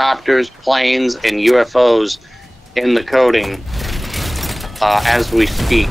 helicopters, planes, and UFOs in the coding uh, as we speak.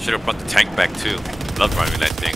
Should have brought the tank back too. Love driving that thing.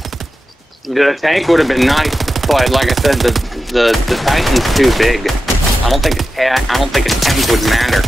The tank would have been nice, but like I said, the the the Titan's too big. I don't think it's I don't think a tank would matter.